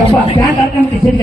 ಯಪ್ಪ ಪ್ಯಾಂಟ್ ಹಾಕೊಂಡ್ಬಿಟ್ಟು ಸರಿ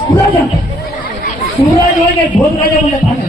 ಸೂರಾಜ್ ಅಂತ ಸೂರಾಜ್ ಒಳಗೆ ಭೋಜರಾಜ ಬಂದ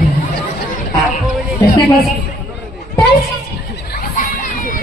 ಎಷ್ಟನೇ ಕ್ಲಾಸ್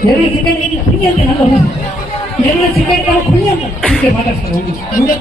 ಎರಡು ಚಿಕನ್ ಕುಣಿ ಅಂತ ನಾನು ಎರಡು ಚಿಕನ್ ಕಾಳು ಕುಣಿ ಅಂತ ಹೀಗೆ ಮಾತಾಡ್ತಾರೆ ಹೋಗಿ ಮುಂದೆ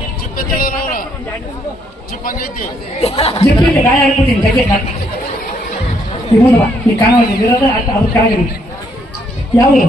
ಜಿಪ್ಪಿಂದ ಗಾಯ ಆಗ್ಬಿಟ್ಟಿನಿ ಜಗ್ಗೆ ಕಾಟ ಈ ಮುಂದೆ ಬಾ ಈ ಕಾಣವಾಗಿ ಇರೋದ ಆಟ ಅದ್ರ ಕಾಗಿರಿ ಯಾವುದು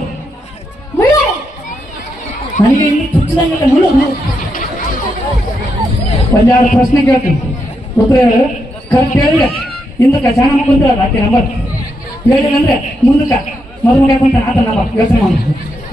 ನನಗೆ ಇಲ್ಲಿ ಚುಚ್ಚಿದಂಗಿಲ್ಲ ಮುಳ್ಳು. ಒಂದೆರಡು ಪ್ರಶ್ನೆ ಕೇಳ್ತೀನಿ. ಉತ್ತರ ಹೇಳು. ಕರೆಕ್ಟ್ ಹೇಳಿದ್ರೆ ಹಿಂದಕ್ಕೆ ಜನ ಕುಂತಿರಲ್ಲ ಆಕೆ ನಂಬರ್ ಹೇಳಿಲ್ಲ ಅಂದ್ರೆ ಮುಂದಕ್ಕೆ ಮದುಮಗ ಕುಂತ ಆತ ನಮ್ಮ ಯೋಚನೆ ಮಾಡಿ.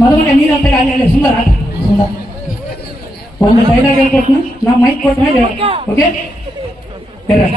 ಮದುಮಗ ನೀನಂತ ಅಲ್ಲಿ ಸುಂದರ ಆತ. ಸುಂದರ. ಒಂದು ಡೈಲಾಗ್ ಹೇಳ್ಕೊಟ್ನು. ನಾ ಮೈಕ್ ಕೊಟ್ಟ ಮೇಲೆ ಓಕೆ ಡೈಲಾಗ್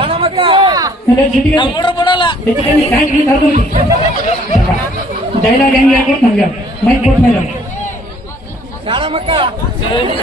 ಹೆಂಗೆ. ಹೇಳ್ಕೊಟ್ಟು ನಮ್ಗೆ ಮೈಕ್ ಕೊಟ್ಟ ಮೇಲೆ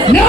No!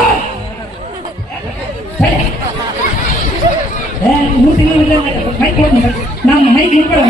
ಏ, ಮೂರು ತಿಂಗಳು ಇಲ್ಲ ಅಂದ್ರೆ ಮೈಕ್ ಕೊಡು ನಂಗೆ. ನಾನು ಮೈಕ್ ಹಿಡ್ಕೊಳ್ಳ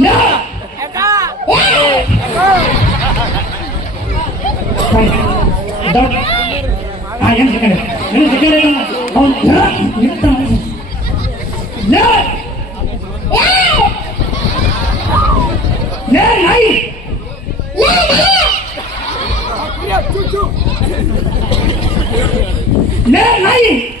No! ಡಾಕ್ಟರ್ ಆ ಏನು ಸಿಕ್ಕಡೆ ಏನು ಸಿಕ್ಕಡೆ ಅವನು ಇರ್ತಾನೆ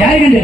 ಯಾರಿಗಂದೆ?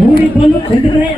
ನೋಡಿ ಬಂದು ಕಲ್ತಿದ್ರೆ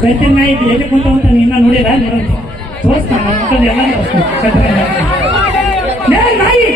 ಕಟ್ಟಿನ ನಾಯಿ ಎಲ್ಲಿ ಕುಂತ ಅಂತ ನೀನ ನೋಡಿಲ್ಲ ನೋಡ ತೋರಿಸ್ತಾನ ನನ್ನ ಮಕ್ಕಳು ಎಲ್ಲ ತೋರಿಸ್ತಾನೆ ನಾಯಿ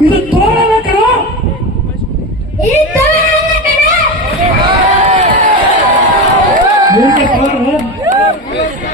ಇದು ತೋರಲ್ಲ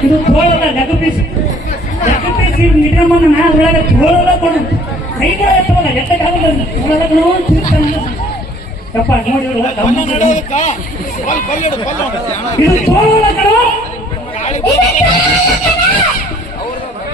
ಇದು ತೋಳಲ್ಲ ಲೆಗ್ ಪೀಸ್ ಲೆಗ್ ಪೀಸ್ ಇದು ನಿಡಮನ್ನ ನಾ ಅದ್ರೊಳಗೆ ತೋಳಲ್ಲ ಕೊಡು ಕೈಗಳ ಎತ್ತವಲ್ಲ ಎತ್ತಕ್ಕಾಗಲ್ಲ ತೋಳಲ್ಲ ಕಣೋ ತಿರ್ತಾನ ಯಪ್ಪ ನೋಡಿ ಕೊಡು. ಇದು ತೋಳಲ್ಲ ಕಣೋ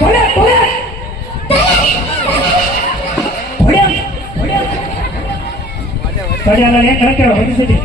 ತೊಳೆ ತೊಳೆ ಅಲ್ಲ ಏನ್ ಕರೆಕ್ಟ್ ಹೇಳು ಹೊಡಿಸಿದಿ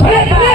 ತೊಳೆ ತೊಳೆ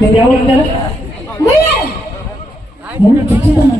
మీరు ఎవరు ఉంటారు ముళ్ళు చుచ్చుతాను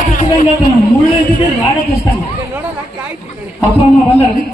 చుచ్చుతాను ముళ్ళు అప్ప అమ్మ వందరది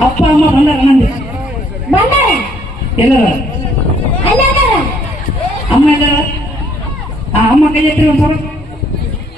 అప్ప అమ్మ వందరండి ಎಲ್ಲರ ಅಮ್ಮ ಎಲ್ಲರ ಆ ಅಮ್ಮ ಕೈ ಎತ್ತಿ ಒಂದು ಸಲ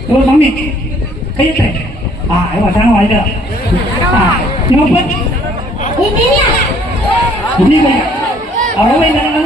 ಇವಾಗ ಮಮ್ಮಿ ಕೈ ಎತ್ತಾರೆ ಆ ಇವ ಸಣ್ಣ ಆಯ್ತ ನಿಮ್ಮಪ್ಪ ನೀವು ಅವ್ರವ್ವ ಇದ್ದಾರಲ್ಲ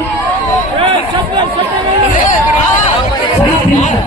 ಸಣ್ಣ ತಿಂತಾರೆ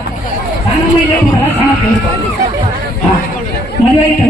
ಸಣ್ಣಮ್ಮ ಇದೆ ಅಂತಲ್ಲ, ಸಣ್ಣ ತಿಂತಾರೆ ಹಾಂ ಮದುವೆ ಆಯ್ತು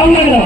ಯಾವ ಮಾಡಿದವ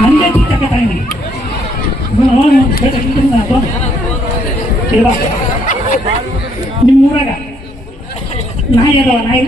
ನಂದೇ ಚಿಕ್ಕ ತಾಯಿ ನಿಮ್ಮ ಊರಾಗ ನಾಯಿ ಅದಾವ ನಾಯಿ?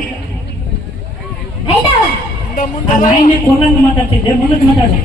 ಆ ನಾಯಿನೇ ಕೊಲ್ಲಂಗ ಮಾತಾಡ್ತಿದ್ದೆ ಮುಂದಕ್ಕೆ ಮಾತಾಡಿ.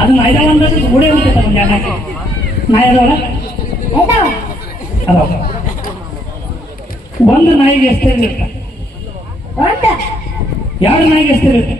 ಅದು ನಾಯಿದಾವ ಅಂದ್ರೆ ಓಡೇ ಹೋಗ್ತೈತೆ ಒಂದು ನಾಯಿ. ನಾಯಿ ಅದಾವಲ್ಲ? ಅದಾವ. ಒಂದು ನಾಯಿಗೆ ಎಷ್ಟು ಇರುತ್ತೆ ಎರಡು ನಾಯಿಗೆ ಎಷ್ಟು ಇರುತ್ತೆ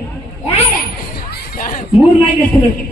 ಮೂರು ನಾಯಿಗೆ ಎಷ್ಟು ಇರುತ್ತೆ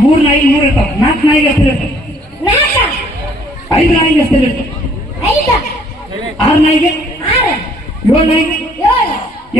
ಮೂರು ನಾಯಿ ಮೂರು ಇರ್ತಾವ. ನಾಲ್ಕು ನಾಯಿಗೆ ಎಷ್ಟು ಇರುತ್ತೆ ಐದು ನಾಯಿಗೆ ಎಷ್ಟು ಇರುತ್ತೆ ಆರು ನಾಯಿಗೆ ಏಳು ನಾಯಿಗೆ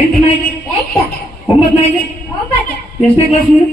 ಎಂಟು ನಾಯಿಗೆ ಒಂಬತ್ತು ನಾಯಿಗೆ ಎಷ್ಟನೇ ಕ್ಲಾಸ್ ನೀವು?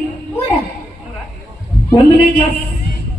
ಒಂದನೇ ಕ್ಲಾಸ್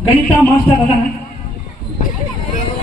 ಗಣಿತ ಮಾಸ್ಟರ್ ಅದಾನ ಅದಾನ ಕರೆಕ್ಟ್ ಹಚ್ಚಿದ್ದಾನ ಅಲ್ಲಿ. ಅದಲ್ಲ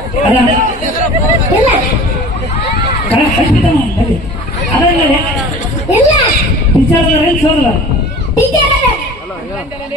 ಟೀಚರ್ ಏನ್ ಸರ್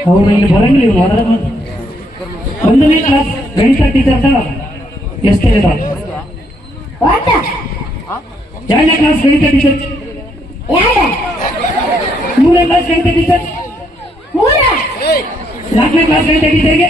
ಅವ್ರು ಇಲ್ಲಿ ಬರಂಗಿಲ್ಲ ಇವ್ರು ಬಂದು. ಒಂದನೇ ಕ್ಲಾಸ್ ಗಣಿತ ಟೀಚರ್. ಎಷ್ಟೇ ಎರಡನೇ ಕ್ಲಾಸ್ ಗಣಿತ ಟೀಚರ್ ಮೂರನೇ ಕ್ಲಾಸ್ ಗಣಿತ ಟೀಚರ್ ನಾಲ್ಕನೇ ಕ್ಲಾಸ್ ಗಣಿತ ಟೀಚರ್ಗೆ.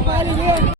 Nobody.